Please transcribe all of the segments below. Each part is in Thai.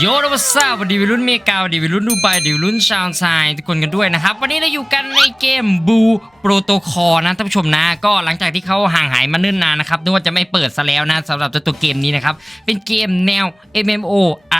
โยนวัสดุวันดีวิรุ่นเมกาวันดีวิรุ่นดูไบดีวิรุ่นชาวไซทุกคนกันด้วยนะครับ วันนี้เราอยู่กันในเกมบูโปรโตคอลนะท่านผู้ชมนะ ก็หลังจากที่เขาห่างหายมาเนิ่นนานนะครับนึกว่าจะไม่เปิดซะแล้วนะสำหรับเจ้าตัวเกมนี้นะครับ เป็นเกมแนว MMO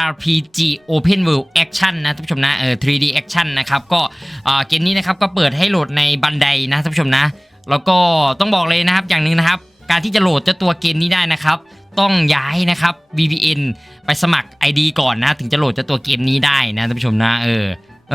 RPG Open World Action นะท่านผู้ชมนะเออ 3D Action นะครับก็เกมนี้นะครับก็เปิดให้โหลดในบันไดนะท่านผู้ชมนะ แล้วก็ต้องบอกเลยนะครับอย่างหนึ่งนะครับ การที่จะโหลดเจ้าตัวเกมนี้ได้นะครับ ต้องย้ายนะครับ VPN ไปสมัคร ID ก่อนนะ ถึงจะโหลดเจ้าตัวเกมนี้ได้นะท่านผู้ชมนะเออ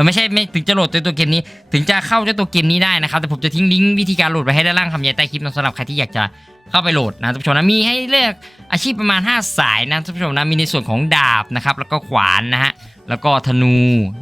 ไม่ใช่ไม่ถึงจะโหลดตัวเกมนี้ ถึงจะเข้าเจ้าตัวเกมนี้ได้นะครับแต่ผมจะทิ้งลิงก์วิธีการโหลดไว้ให้ด้านล่างคำใหญ่ใต้คลิปนะสำหรับใครที่อยากจะเข้าไปโหลดนะท่านผู้ชมนะมีให้เลือกอาชีพประมาณ 5 สายนะท่านผู้ชมนะมีในส่วนของดาบนะครับแล้วก็ขวานนะฮะแล้วก็ธนู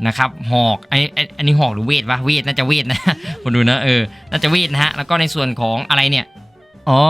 นะครับหอกไอนไอ้อันนี้หอกหรือเวทวะเวทน่าจะเวทนะคนดูนะเออน่าจะเวทนะฮะแล้วก็ในส่วนของอะไรเนี่ย อ๋อ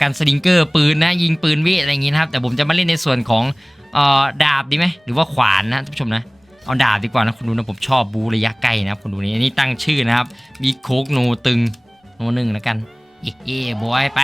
การสลิงเกอร์ปืนนะยิงปืนวทอะไรอย่างงี้นะครับ แต่ผมจะมาเล่นในส่วนของเอ่อดาบดีไหมหรือว่าขวานนะท่านผู้ชมนะเอาดาบดีกว่านะคุณดูนะผมชอบบูระยะไกลนะครับคุณดูนี่อันนี้ตั้งชื่อนะครับมีโคกโนตึงโนหนึ่งแล้วกันเอ๊ะเอ๊ะบอยไป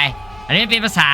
อันนี้เป็นภาษา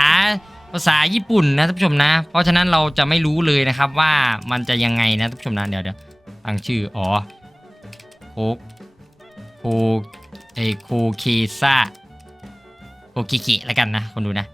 ภาษาญี่ปุ่นนะท่านผู้ชมนะ เพราะฉะนั้นเราจะไม่รู้เลยนะครับว่ามันจะยังไงนะท่านผู้ชมนะเดี๋ยวเดี๋ยวตั้งชื่ออ๋อโคกโคเอโคเคซ่า กิกิแล้วกันนะ คนดูนะ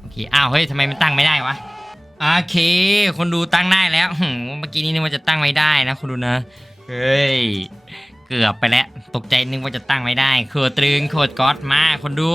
โอเค อ้าว เฮ้ยทำไมมันตั้งไม่ได้วะ โอเค คนดูตั้งได้แล้วเมื่อกี้นี้นึกว่าจะตั้งไม่ได้นะ คนดูนะ เฮ้ย เกือบไปแล้ว ตกใจนึกว่าจะตั้งไม่ได้โคตรตรึงโคตรก๊อตมา คนดู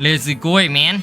เลสิโก้ยแมน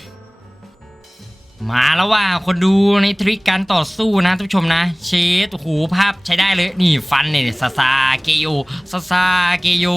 มาแล้วว่าคนดูในทริคการต่อสู้นะทุกชมนะ เชดโอ้โหภาพใช้ได้เลย นี่ฟันเนี่ยซาซาเกโยซาซาเกโย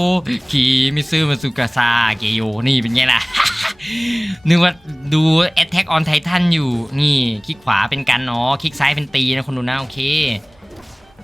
ขีมิซึมาสุกาซาเกโยนี่เป็นไงล่ะ นึกว่าดู Attack on Titan อยู่ นี่คลิกขวาเป็นกันเนาะคลิกซ้ายเป็นตีนะคนดูนะ โอเค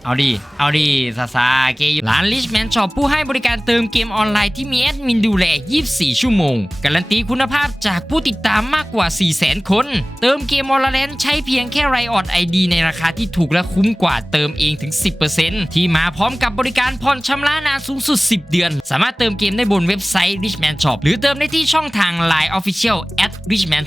เอาดิเอาดิซาซาเกยร้าน Richman Shop ผู้ให้บริการเติมเกมออนไลน์ที่มีแอดมินดูแล 24 ชั่วโมง การันตีคุณภาพจากผู้ติดตามมากกว่า 400,000 คน เติมเกมออนไลน์ใช้เพียงแค่ไรออดไอดีในราคาที่ถูกและคุ้มกว่าเติมเองถึง 10%ที่มาพร้อมกับบริการผ่อนชำระนานสูงสุด 10 เดือน สามารถเติมเกมได้บนเว็บไซต์ Richman Shop หรือเติมได้ที่ช่องทาง Line Official at Richman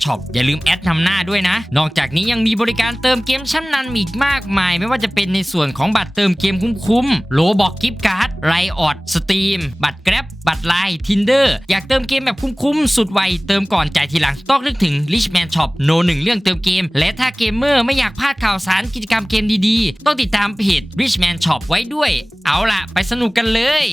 Shop อย่าลืมแอดนำหน้าด้วยนะ นอกจากนี้ยังมีบริการเติมเกมชั้นนำอีกมากมาย ไม่ว่าจะเป็นในส่วนของบัตรเติมเกมคุ้มๆโลบอกกิฟต์การ์ดไรออดสตรีม บัตรแกร็บบัตรไลน์ทินเดอร์อยากเติมเกมแบบคุ้มๆ สุดไว เติมก่อนจ่ายทีหลัง ต้องนึกถึง Richman Shop โนหนึ่งเรื่องเติมเกม และถ้าเกมเมอร์ไม่อยากพลาดข่าวสารกิจกรรมเกมดีๆ ต้องติดตามเพจ Richman Shop ไว้ด้วย เอาล่ะ ไปสนุกกันเลย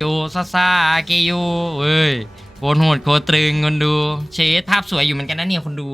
โยซาซาเกโยเว้ยโคตรโหดโคตรตรึงคนดูเชดภาพสวยอยู่เหมือนกันนะเนี่ยคนดู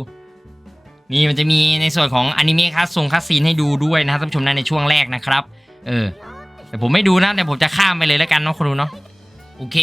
นี่มันจะมีในส่วนของอนิเมะคัสซงคัสซีนให้ดูด้วยนะครับท่านผู้ชมนะในช่วงแรกนะครับ เออ แต่ผมไม่ดูนะ แต่ผมจะข้ามไปเลยแล้วกันเนาะคุณดูเนาะ โอเค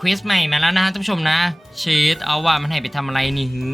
ควิสใหม่มาแล้วนะฮะท่านผู้ชมนะเชดเอาว่ามันให้ไปทำอะไรนี่หือ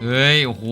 เฮ้ย โอ้โห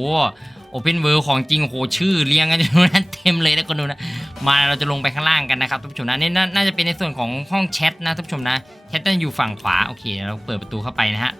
โอเพนเวิร์ของจริงโอ้โหชื่อเรียงกันอยู่นั้นเต็มเลยนะคุณดูนะมาเราจะลงไปข้างล่างกันนะครับท่านผู้ชมนะนี่น่าน่าจะเป็นในส่วนของห้องแชทนะท่านผู้ชมนะแชทจะอยู่ฝั่งขวาโอเคเราเปิดประตูเข้าไปนะฮะ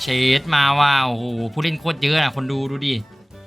เชดมาว่าโอ้โหผู้เล่นโคตรเยอะนะคนดูดูดิ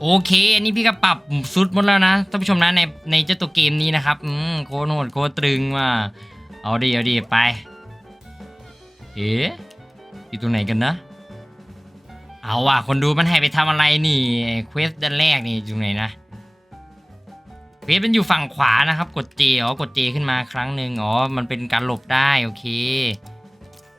โอเค อันนี้พี่ก็ปรับสุดหมดแล้วนะท่านผู้ชมนะในในเจ้าตัวเกมนี้นะครับอืมโคโหดโคตรึงว่ะเอาดีเอาดีไปเอ๊ะอยู่ตรงไหนกันนะ เอาว่ะคนดูมันให้ไปทำอะไรนี่เควสด้านแรกนี่อยู่ตรงไหนนะเควสมันอยู่ฝั่งขวานะครับ กด J อ๋อกด J ขึ้นมาครั้งหนึ่งอ๋อมันเป็นการหลบได้โอเค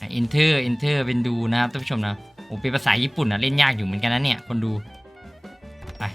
อะ enter enter เป็นดูนะครับท่านผู้ชมนะโอ้เป็นภาษาญี่ปุ่นนะเล่นยากอยู่เหมือนกันนะเนี่ยคนดู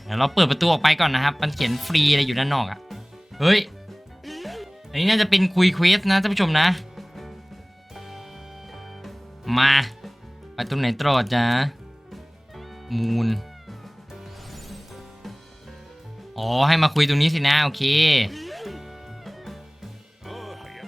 เดี๋ยวเราเปิดประตูออกไปก่อนนะครับ มันเขียนฟรีอะไรอยู่ด้านนอกอะ่ะเฮ้ย อันนี้น่าจะเป็นคุยเควสนะท่านผู้ชมนะ มาไปตรงไหนตรอจ้ามูนอ๋อ ให้มาคุยตรงนี้สินะ โอเค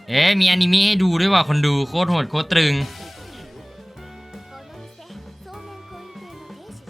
เอ๊ะมีอนิเมะให้ดูด้วยว่ะคนดูโคตรโหดโคตรตรึง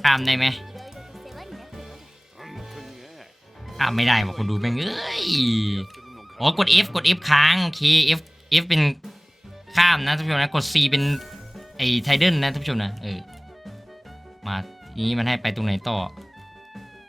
ข้ามได้ไหม ข้ามไม่ได้ว่ะคนดูแม่งเอ้ยอ๋อกด F กด F ค้างโอเค F F เป็นข้ามนะท่านผู้ชมนะกด C เป็นไอ้ไทเดนนะท่านผู้ชมนะเออมาทีนี้มันให้ไปตรงไหนต่อ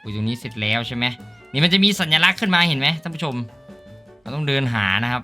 อุ้ยตรงนี้เสร็จแล้วใช่ไหมนี่มันจะมีสัญลักษณ์ขึ้นมาเห็นไหมท่านผู้ชมเราต้องเดินหานะครับ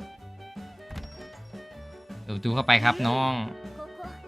เปิดประตูเข้าไปครับน้อง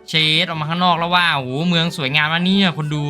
เชดออกมาข้างนอกแล้วว่าโอ้โหเมืองสวยงามนะเนี่ยคนดู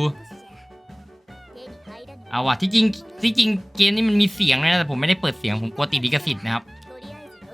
เอาว่ะที่จริงที่จริงเกมนี้มันมีเสียงเลยนะแต่ผมไม่ได้เปิดเสียงผมกลัวติดลิขสิทธิ์นะครับ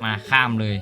มาข้ามเลย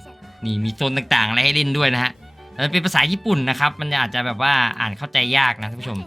นี่มีโซนต่างๆอะไรให้เล่นด้วยนะฮะแล้วเป็นภาษาญี่ปุ่นนะครับ มันอาจจะแบบว่าอ่านเข้าใจยากนะท่านผู้ชม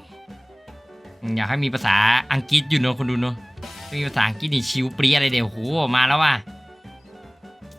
อืมอยากให้มีภาษาอังกฤษอยู่เนอะคนดูเนอะไม่มีภาษาอังกฤษนี่ชิวเปรี้ยอะไรเดี๋ยวโหมาแล้วว่ะ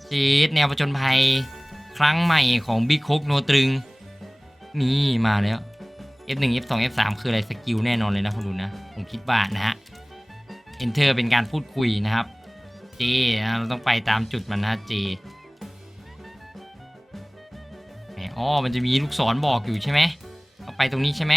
ชีตแนวประจนภัยครั้งใหม่ของบิ๊กโคกโนตรึง นี่มาแล้ว F1 F2 F3 คืออะไรสกิลแน่นอนเลยนะคุณดูนะ ผมคิดว่านะฮะ Enter เป็นการพูดคุยนะครับ J นะเราต้องไปตามจุดมันนะ J แหมอ๋อ มันจะมีลูกศรบอกอยู่ใช่ไหมเอาไปตรงนี้ใช่ไหม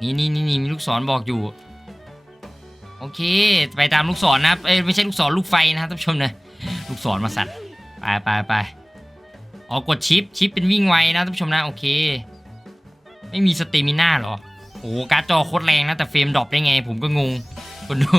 นี่นี่นี่นี่มีลูกศรบอกอยู่ โอเค ไปตามลูกศรนะครับ เอ้ยไม่ใช่ลูกศรลูกไฟนะครับท่านผู้ชมนะลูกศรมาสัตว์ ไปไปไปอ๋อกดชิปชิปเป็นวิ่งไวนะท่านผู้ชมนะ โอเค ไม่มีสเตมิน่าหรอ โอ้โหการ์ดจอโคตรแรงนะแต่เฟรมดรอปได้ไง ผมก็งงคุณดู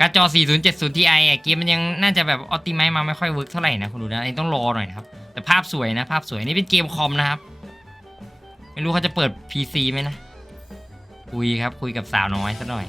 การ์ดจอ 4070 Ti อะเกมมันยังน่าจะแบบออติไมมาไม่ค่อยเวิร์กเท่าไหร่นะคุณดูนะอันนี้ต้องรอหน่อยนะครับ แต่ภาพสวยนะ ภาพสวยนี่เป็นเกมคอมนะครับ ไม่รู้เขาจะเปิด PC ไหมนะ คุยครับคุยกับสาวน้อยซะหน่อย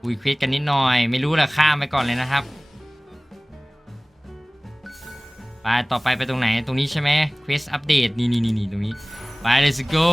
คุยควิสกันนิดหน่อย ไม่รู้ละข้ามไปก่อนเลยนะครับไปต่อไปไปตรงไหนตรงนี้ใช่ไหมควสอัปเดตนี่นี่นี่นี่ตรงนี้ ไป let's go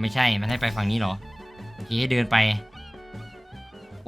ไม่ใช่ มันให้ไปฝั่งนี้เหรอ โอเคให้เดินไป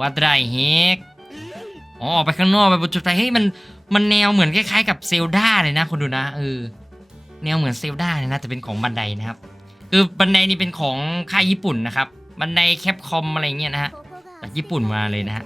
วัดไรเฮกอ๋อออกไปข้างนอกไปบนจุดไฟเฮ้ยมัน มันแนวเหมือนคล้ายๆกับเซลดาเลยนะคนดูนะเออ แนวเหมือนเซลดาเลยนะแต่เป็นของบันไดนะครับ คือบันไดนี่เป็นของค่ายญี่ปุ่นนะครับ บันไดแคปคอมอะไรเงี้ยนะฮะ จากญี่ปุ่นมาเลยนะฮะ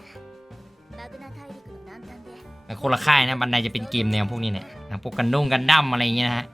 แต่คนละค่ายนะบันไดจะเป็นเกมแนวพวกนี้เนี่ย พวกกันดงกันดั้มอะไรเงี้ยนะฮะ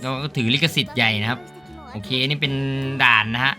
แล้วก็ถือลิขสิทธิ์ใหญ่นะครับ โอเคนี่เป็นด่านนะฮะ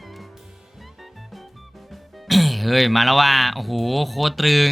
เฮ้ยมาแล้วว่าโอ้โหโคตรตรึง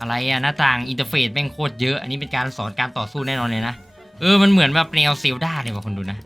อะไรอะหน้าต่างอินเทอร์เฟซแม่งโคตรเยอะ อันนี้เป็นการสอนการต่อสู้แน่นอนเลยนะเออมันเหมือนแบบแนวเซลดาเลยว่ะคนดูนะ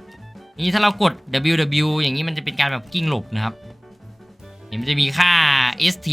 นี่ถ้าเรากด WW อย่างนี้มันจะเป็นการแบบกิ้งหลบนะครับเห็นมันจะมีค่า ST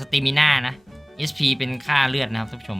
สเตมินานะ SP เป็นค่าเลือดนะครับท่านผู้ชม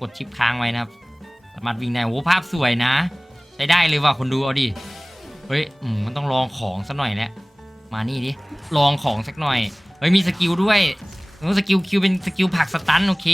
กดชิปค้างไว้นะครับสามารถวิ่งได้โอ้ภาพสวยนะ ใช้ได้เลยว่ะคนดูเอาดิ เฮ้ยมมันต้องลองของสักหน่อยแหล้วมานี่ดิ ลองของสักหน่อย เฮ้ยมีสกิลด้วยสกิลคิวเป็นสกิลผักสตันโอเค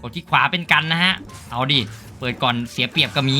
กดที่ขวาเป็นกันนะฮะ เอาดิ เปิดก่อนเสียเปรียบก็มี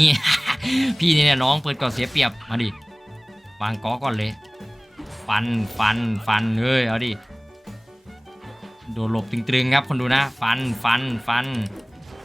พี่เนี่ยน้องเปิดก่อนเสียเปรียบ มาดิ วางก้อก่อนเลย ฟัน ฟัน ฟัน เฮ้ย เอาดิ โดนหลบตึงๆครับคนดูนะ ฟัน ฟัน ฟัน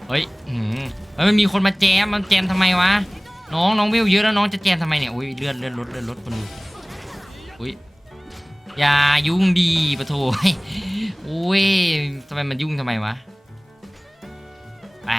เฮ้ย อืมเฮ้ยมันมีคนมาแจม มันแจมทำไมวะ น้องน้องเวเยอะแล้วน้องจะแจมทำไมเนี่ยอุ้ยเลื่อนเลื่อนรถเลื่อนรถคนดูอุ้ยอย่ายุ่งดีปะโถอุ้ยทำไมมันยุ่งทำไมวะไป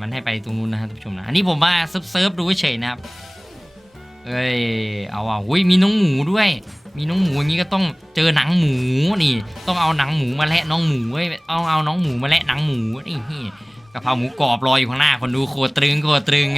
มันให้ไปตรงนู้นนะครับท่านผู้ชมนะอันนี้ผมมาเซิร์ฟเซิร์ฟดูเฉยนะครับเอ้ยเอาอะอุ้ยมีน้องหมูด้วย มีน้องหมูอย่างนี้ก็ต้องเจอหนังหมูนี่ ต้องเอาหนังหมูมาและน้องหมูเว้ยเอาเอาน้องหมูมาและหนังหมูนี่กะเพราหมูกรอบรออยู่ข้างหน้าคนดูโคตรตรึงโคตรตรึง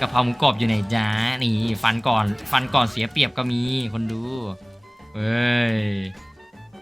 กะเพราหมูกรอบอยู่ไหนจ้านี่ ฟันก่อน ฟันก่อนเสียเปรียบก็มีคนดูเอ้ย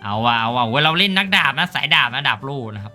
เอาว่ะเอาว่ะเว้ยเราเล่นนักดาบนะสายดาบนะดาบลูกนะครับ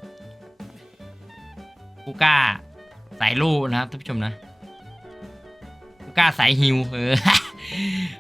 กูก้าสายลูกนะครับท่านผู้ชมนะกูก้าสายฮิวเออ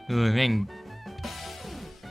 เออแม่ง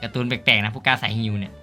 การ์ตูนแปลกๆนะผู้กล้าสายฮิวเนี่ย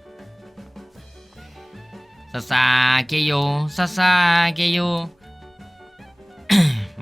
ซาซาเกโยซาซาเกโย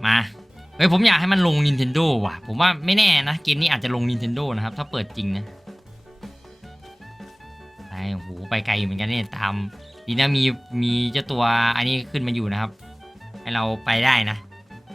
มา ฮ้ยผมอยากให้มันลง Nintendo ว่ะ ผมว่าไม่แน่นะ เกมนี้อาจจะลง Nintendo นะครับ ถ้าเปิดจริงนะไปโอ้โหไปไกลเหมือนกันเนี่ยตามดีนะมีมีเจ้าตัวอันนี้ขึ้นมาอยู่นะครับ ให้เราไปได้นะ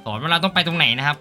สอนว่าเราต้องไปตรงไหนนะครับ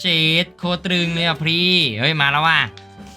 เชดโคตรตรึงเลยอะพี่เฮ้ยมาแล้วว่า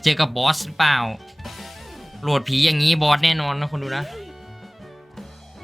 เจอกับบอสหรือเปล่าโหลดผีอย่างนี้บอสแน่นอนนะคนดูนะ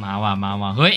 มาว่ะมาว่ะเฮ้ย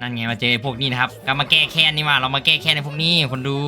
นั่นไงมาเจอพวกนี้นะครับก็มาแก้แค้นนี่ว่าเรามาแก้แค้นในพวกนี้คนดู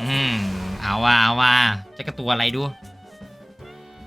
อืมเอาว่าเอาว่าจะกระตัวอะไรดู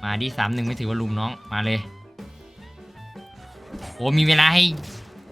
มาดิสามหนึ่งไม่ถือว่าลุมน้องมาเลยโอ้มีเวลาให้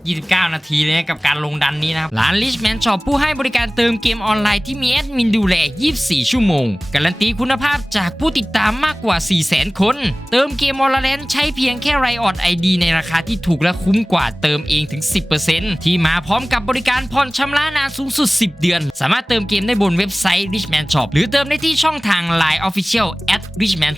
29 นาทีเลยนะกับการลงดันนี้นะครับ ร้าน Richman Shop ผู้ให้บริการเติมเกมออนไลน์ที่มีแอดมินดูแล 24 ชั่วโมง การันตีคุณภาพจากผู้ติดตามมากกว่า 400,000 คน เติมเกมออนไลน์ใช้เพียงแค่ไรออดไอดีในราคาที่ถูกและคุ้มกว่าเติมเองถึง 10%ที่มาพร้อมกับบริการผ่อนชำระนานสูงสุด 10 เดือน สามารถเติมเกมได้บนเว็บไซต์ Richman Shop หรือเติมได้ที่ช่องทาง Line Official at Richman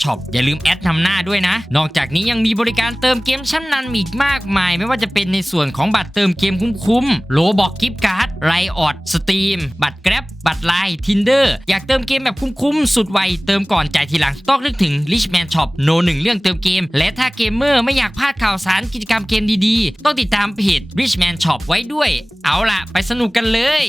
Shop อย่าลืมแอดนำหน้าด้วยนะ นอกจากนี้ยังมีบริการเติมเกมชั้นนำอีกมากมาย ไม่ว่าจะเป็นในส่วนของบัตรเติมเกมคุ้มๆโลบอกกิฟต์การ์ดไรออดสตรีมบัตรแกร็บบัตรไลน์ทินเดอร์อยากเติมเกมแบบคุ้มๆ สุดไว เติมก่อนจ่ายทีหลัง ต้องนึกถึง Richman Shop โนหนึ่งเรื่องเติมเกม และถ้าเกมเมอร์ไม่อยากพลาดข่าวสารกิจกรรมเกมดีๆ ต้องติดตามเพจ Richman Shop ไว้ด้วย เอาล่ะ ไปสนุกกันเลย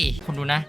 คนดูนะ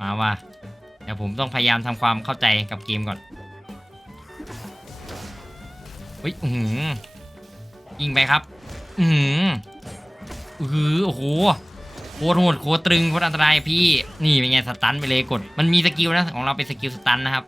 มาว่าเดี๋ยวผมต้องพยายามทำความเข้าใจกับเกมก่อนเฮ้ยอือหือยิงไปครับ อือหื อือหือโอ้โหโคตรโหดโคตรตรึงโคตรอันตรายพี่นี่เป็นไงสตันไปเลยกด มันมีสกิลนะของเราเป็นสกิลสตันนะครับ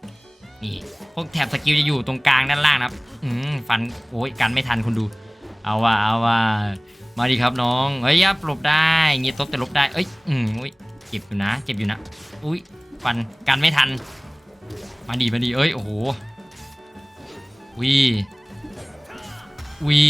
นี่พวกแถบสกิลจะอยู่ตรงกลางด้านล่างนะครับอืมฟันโอ้ยกันไม่ทันคุณดู เอาว่าเอาว่ามาดิครับน้องเฮ้ยยับหลบได้เงี้ยตบแต่ลบได้เอ้ยอืมอุ้ยเจ็บอยู่นะ เจ็บอยู่นะอุ้ยฟันกันไม่ทัน มาดีมาดีเอ้ยโอ้โหวีวี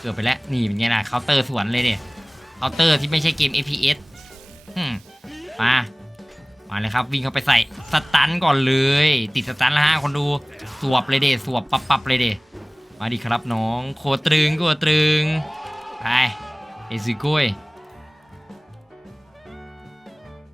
เกือบไปแล้วนี่เป็นไงล่ะเคาน์เตอร์สวนเลยเนี่ยเคาน์เตอร์ที่ไม่ใช่เกม FPS อืมามาเลยครับวิ่งเข้าไปใส่สตันก่อนเลย ติดสตันล้วฮะคนดูสวบเลยเดสวบปับปับเลยเดมาดิครับน้องโคตรึงโคตรึงไปเอซิโก้ย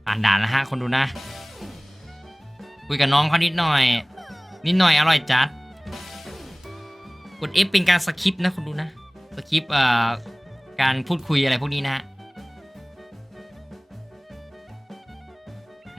อ่านด่านล้วฮะคนดูนะ คุยกับน้องเขานิดหน่อย นิดหน่อยอร่อยจัดกด F เป็นการสคิปนะคุณดูนะ สคิปเอ่อการพูดคุยอะไรพวกนี้นะฮะ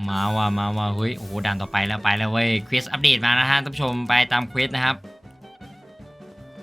มาว่ามาว่าเฮ้ย โอ้โหด่านต่อไปแล้วไปแล้วเว้ยเควสอัปเดตมานะฮะท่านผู้ชมไปตามเควสนะครับ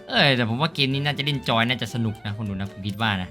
เอ้ยแต่ผมว่าเกมนี้น่าจะเล่นจอยน่าจะสนุกนะคุณดูนะผมคิดว่านะ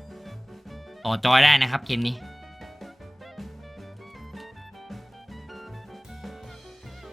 ต่อจอยได้นะครับเกมนี้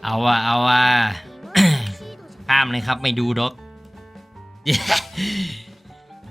เอาว่าเอาว่าข้ามเลยครับไม่ดูดอก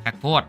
กักโพด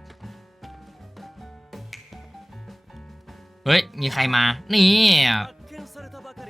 เฮ้ย มีใครมา นี่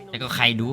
แต่ก็ใครดู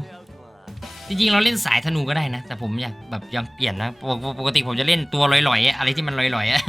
จริงๆ เราเล่นสายธนูก็ได้นะ แต่ผมอยากแบบยังเปลี่ยนนะ ปกปกติผมจะเล่นตัวลอยๆ อะไรที่มันลอยๆอะ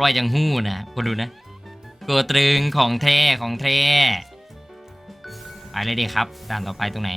ลอยจังหู้นะคุณดูนะตัวตรึงของแท้ของแท้ไปเลยดีครับด่านต่อไปตรงไหน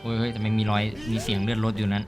โอ้ยเฮ้ยทำไมมีรอยมีเสียงเลือดรถอยู่นั้น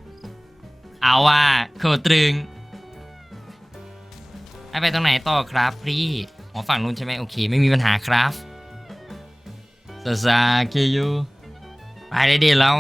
เอาว่าโคอตรึง ให้ไปตรงไหนต่อครับพี่อ๋อฝั่งนู้นใช่ไหมโอเค ไม่มีปัญหาครับซาซาเคยูไปเลยเดี๋ยวเรา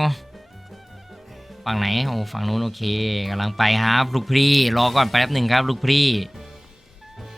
ฝั่งไหนโอ้ฝั่งนู้นโอเคกำลังไปครับลูกพี่รอก่อนแป๊บหนึ่งครับลูกพี่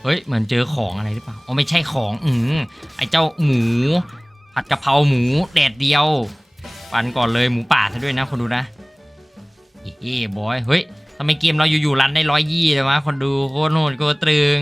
เฮ้ยเหมือนเจอของอะไรหรือเปล่าอ๋อไม่ใช่ของอืมไอเจ้าหมู ผัดกะเพราหมูแดดเดียวปันก่อนเลยหมูป่าซะด้วยนะคนดูนะเฮ้บอยเฮ้ย ทำไมเกมเราอยู่ๆรันได้ร้อยยี่เลยวะคนดูโคตรโหดโคตรตรึง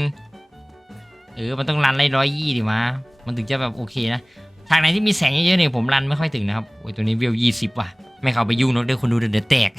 เออมันต้องรันได้ร้อยยี่ดิวะมันถึงจะแบบโอเคนะทางไหนที่มีแสงเยอะๆเนี่ยผมรันไม่ค่อยถึงนะครับโอ้ยตัวนี้เวลยี่สิบว่ะไม่เข้าไปยุ่งนกเดี๋ยวคนดูเดี๋ยวแตก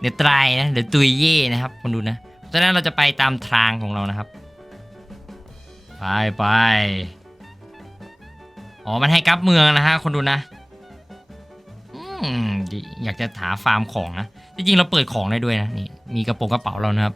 เดี๋ยวตายนะเดี๋ยวตุยเย่นะครับคนดูนะเพราะฉะนั้นเราจะไปตามทางของเรานะครับ ไปไปอ๋อมันให้กับเมืองนะฮะคนดูนะอืมอยากจะหาฟาร์มของนะ จริงๆเราเปิดของได้ด้วยนะนี่มีกระโปรงกระเป๋าเรานะครับ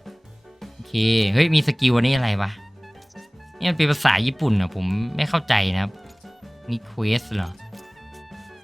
โอเคเฮ้ยมีสกิลอันนี้อะไรวะนี่มันเป็นภาษาญี่ปุ่นนะผมไม่เข้าใจนะครับนี่เควสเหรอ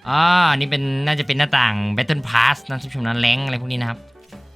อ่านี่เป็นน่าจะเป็นหน้าต่าง Battle Pass นะท่านผู้ชมนะแรงอะไรพวกนี้นะครับ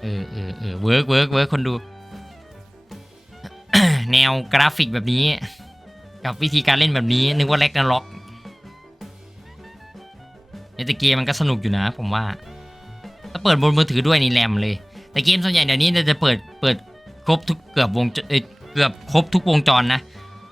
เออเออเออเวิร์กเวิร์กเวิร์กคนดู แนวกราฟิกแบบนี้ กับวิธีการเล่นแบบนี้ นึกว่าแลกกันล็อกแต่เกมมันก็สนุกอยู่นะผมว่า ถ้าเปิดบนมือถือด้วยนี่แรมเลย แต่เกมส่วนใหญ่เดี๋ยวนี้จะเปิดเปิดครบทุกเกือบวงเกือบครบทุกวงจรนะ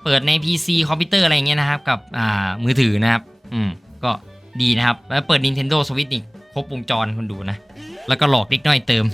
เปิดใน PC คอมพิวเตอร์อะไรเงี้ยนะครับ กับอ่ามือถือนะครับ อืม ก็ดีนะครับ แล้วเปิด Nintendo Switch นี่ครบวงจรคนดูนะ แล้วก็หลอกเด็กน้อยเติม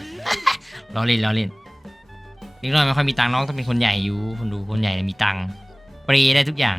ล้อเล่นล้อเล่นเด็กน้อยไม่ค่อยมีตังค์น้องต้องเป็นคนใหญ่อยู่คนดูคนใหญ่มีตังค์เปรย์ได้ทุกอย่าง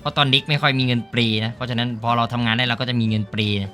เพราะตอนเด็กไม่ค่อยมีเงินเปรย์นะ เพราะฉะนั้นพอเราทำงานได้เราก็จะมีเงินเปรย์นะ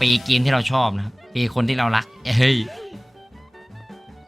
ปีเกมที่เราชอบนะครับปีคนที่เรารักเฮ้ย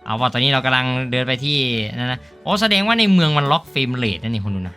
เอาว่าตอนนี้เรากำลังเดินไปที่นั่นนะโอ้แสดงว่าในเมืองมันล็อกเฟรมเรทนั่นนี่คนดูนะ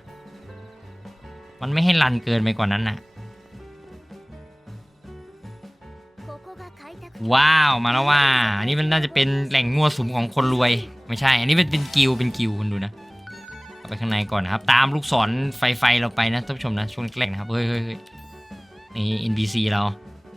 มันไม่ให้รันเกินไปกว่านั้นนะว้าวมาแล้วว่า อันนี้มันน่าจะเป็นแหล่งงัวสุมของคนรวย ไม่ใช่ อันนี้เป็นเป็นกิวเป็นกิวคุณดูนะเอาไปข้างในก่อนนะครับ ตามลูกศรไฟไฟเราไปนะท่านผู้ชมนะช่วงแรกๆนะครับเฮ้ยเฮ้ยนี่ NPC เรา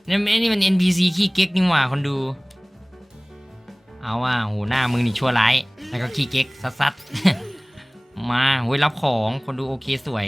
นี่ยไอ้นี่มัน NPC ขี้เก๊กนี่หว่าคนดู เอาว่าโหหน้ามึงนี่ชั่วร้าย แล้วก็ขี้เก๊กซัดซัดๆมาโว้ยรับของคนดูโอเคสวย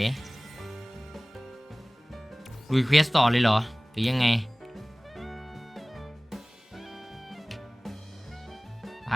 ลุยเควสต่อเลยเหรอ หรือยังไง ไป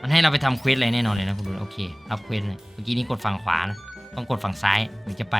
มันให้เราไปทำเควสอะไรแน่นอนเลยนะคุณดู โอเค รับเควสเลยเมื่อกี้นี้กดฝั่งขวานะ ต้องกดฝั่งซ้ายถึงจะไป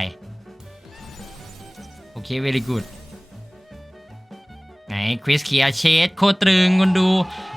โอเคเวลีกูดไหนคริสเคียเชสโคตรึงคุณดู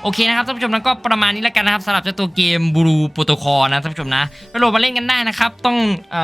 โอเคนะครับท่านผู้ชมนั้นก็ประมาณนี้แล้วกันนะครับสำหรับเจ้าตัวเกมบลูโปรโตคอลนะท่านผู้ชมนะไปโหลดมาเล่นกันได้นะครับ ต้องอ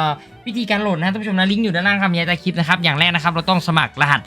วิธีการโหลดนะท่านผู้ชมนะลิงก์อยู่ด้านล่างคำบรรยายใต้คลิปนะครับอย่างแรกนะครับ เราต้องสมัครรหัส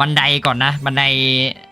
บันไดก่อนนะบันได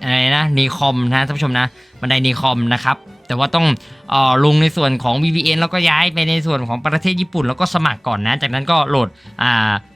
อะไรนะนีคอมนะท่านผู้ชมนะ บันไดนีคอมนะครับแต่ว่าต้องออลงในส่วนของ VPN แล้วก็ย้ายไปในส่วนของประเทศญี่ปุ่น แล้วก็สมัครก่อนนะ จากนั้นก็โหลด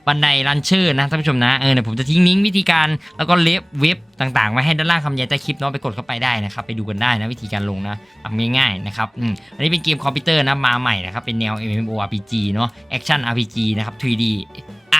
บันไดรันเชอร์นะท่านผู้ชมนะเออเดี๋ยวผมจะทิ้งลิงก์วิธีการแล้วก็เล็บเว็บต่างๆ ไว้ให้ด้านล่างคำบรรยายใต้คลิปเนาะไปกดเข้าไปได้นะครับ ไปดูกันได้นะวิธีการลงนะทำง่ายๆนะครับอืมอันนี้เป็นเกมคอมพิวเตอร์นะมาใหม่นะครับเป็นแนว MMORPG เนาะ Action RPG นะครับ 3D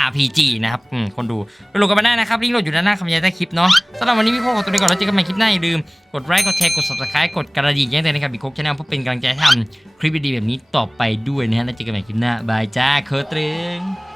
RPG นะครับอืมคนดูไปโหลดกันมาได้นะครับลิงก์โหลดอยู่ด้านหน้าคำยายใต้คลิปเนาะสำหรับวันนี้พี่โคขอตัวไปก่อนแล้วเจอกันใหม่คลิปหน้าอย่าลืมกดไลค์กดแชร์กด subscribe กดกระดิ่งแจ้งเตือนนะครับบิ๊กโคกชาแนลเพื่อเป็นกำลังใจให้ทำคลิปดีๆแบบนี้ต่อไปด้วยนะฮะแล้วเจอกันใหม่คลิปหน้าบายจ้าเคอร์ตรึง